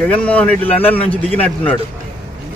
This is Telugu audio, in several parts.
జగన్మోహన్ రెడ్డి లండన్ నుంచి దిగినట్టున్నాడు.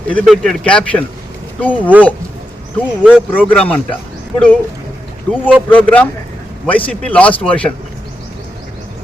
ఇది పెట్టాడు caption. Two O. Two O program అంట. ఇప్పుడు two O program YCP last version.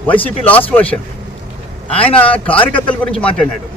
YCP last version. ఆయన కార్యకర్తల గురించి మాట్లాడాడు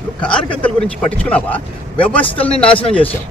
నువ్వు కార్యకర్తల గురించి పట్టించుకున్నావా? వ్యవస్థల్ని నాశనం చేశావు.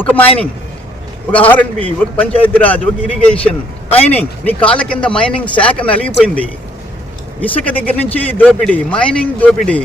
ఒక మైనింగ్ ఒక ఆర్ఎండ్బి ఒక పంచాయతీరాజ్ ఒక ఇరిగేషన్ మైనింగ్. నీ కాళ్ళ కింద మైనింగ్ శాఖ నలిగిపోయింది. ఇసుక దగ్గర నుంచి దోపిడీ మైనింగ్ దోపిడీ.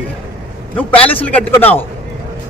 నువ్వు ప్యాలెస్లు కట్టుకున్నావు.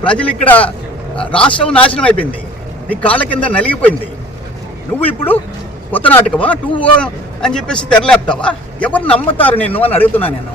ప్రజలు ఇక్కడ రాష్ట్రం నాశనం అయిపోయింది నీ కాళ్ళ కింద నలిగిపోయింది. నువ్వు ఇప్పుడు కొత్త నాటకమా? టూ ఓ అని చెప్పేసి తెరలేపుతావా? ఎవరు నమ్ముతారు నేను అని అడుగుతున్నా నేను.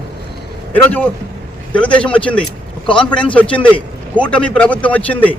ఈరోజు తెలుగుదేశం వచ్చింది కాన్ఫిడెన్స్ వచ్చింది కూటమి ప్రభుత్వం వచ్చింది.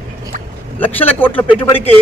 లక్షల కోట్ల పెట్టుబడికి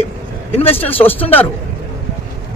ఇన్వెస్టర్స్ వస్తున్నారు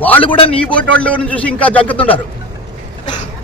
వాళ్ళు కూడా నీ ఓటోళ్ళని చూసి ఇంకా జగ్గుతున్నారు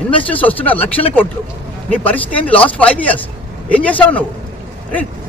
ఇన్వెస్టర్స్ వస్తున్నారు లక్షల కోట్లు. నీ పరిస్థితి ఏంది? Last five years. ఏం చేసావు నువ్వు?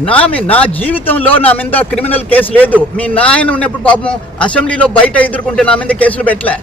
నా మీ నా జీవితంలో నా మీద క్రిమినల్ కేసు లేదు. మీ నాయన ఉన్నప్పుడు పాపం అసెంబ్లీలో బయట ఎదుర్కొంటే నా మీద కేసులు పెట్టలే.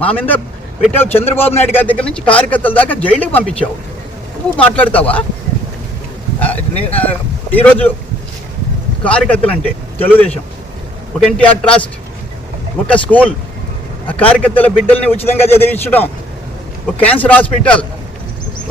మా మీద పెట్టావు చంద్రబాబు నాయుడు గారి దగ్గర నుంచి కార్యకర్తల దాకా జైలుకి పంపించావు. నువ్వు మాట్లాడతావా? ఈరోజు కార్యకర్తలు అంటే తెలుగుదేశం ఒక ఎన్టీఆర్ ట్రస్ట్ ఒక స్కూల్ ఆ కార్యకర్తల బిడ్డల్ని ఉచితంగా చదివించడం ఒక క్యాన్సర్ హాస్పిటల్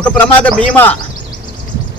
ఒక ప్రమాద బీమా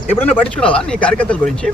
ఎప్పుడైనా పట్టించుకున్నావా నీ కార్యకర్తల గురించి?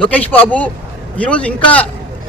లోకేష్ బాబు ఈరోజు ఇంకా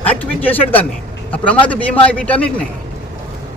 యాక్టివేట్ చేశాడు దాన్ని. ఆ ప్రమాద బీమా వీటన్నిటిని.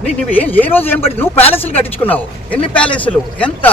నీ నువ్వు ఏ ఏ రోజు ఏం పడి నువ్వు ప్యాలెస్లు కట్టించుకున్నావు? ఎన్ని ప్యాలెస్లు? ఎంత?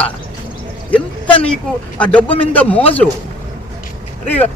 ఎంత నీకు ఆ డబ్బు మీద మోజు?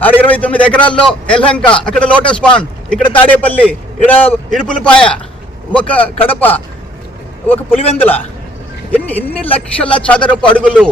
ఆడ ఇరవై తొమ్మిది ఎకరాల్లో ఎల్హంక అక్కడ లోటస్ పాండ్ ఇక్కడ తాడేపల్లి ఇక్కడ ఇడుపులపాయ ఒక కడప ఒక పులివెందుల. ఎన్ని ఎన్ని లక్షల చదరపు అడుగులు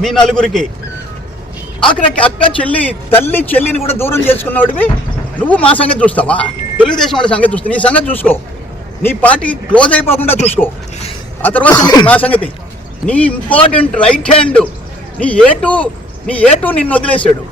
మీ నలుగురికి? ఆఖరికి అక్క చెల్లి తల్లి చెల్లిని కూడా దూరం చేసుకున్నవాడివి నువ్వు మా సంగతి చూస్తావా? తెలుగుదేశం వాళ్ళ సంగతి చూస్తా నీ సంగతి చూసుకో. నీ పార్టీ క్లోజ్ అయిపోకుండా చూసుకో. ఆ తర్వాత మా సంగతి. నీ ఇంపార్టెంట్ రైట్ హ్యాండ్ నీ ఏటు నీ ఏటు నిన్ను వదిలేశాడు.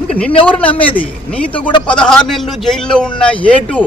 ఇంకా నిన్నెవరు నమ్మేది? నీతో కూడా పదహారు నెలలు జైల్లో ఉన్న ఏటు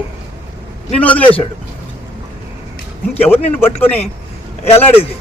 నిన్ను వదిలేశాడు. ఇంకెవరు నిన్ను పట్టుకొని ఎలాడేది?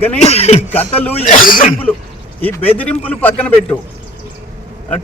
కానీ ఈ కథలు ఈ బెదిరింపులు ఈ బెదిరింపులు పక్కన పెట్టు.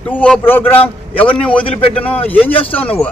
టూ ఓ ప్రోగ్రాం ఎవరిని వదిలిపెట్టను? ఏం చేస్తావు నువ్వు?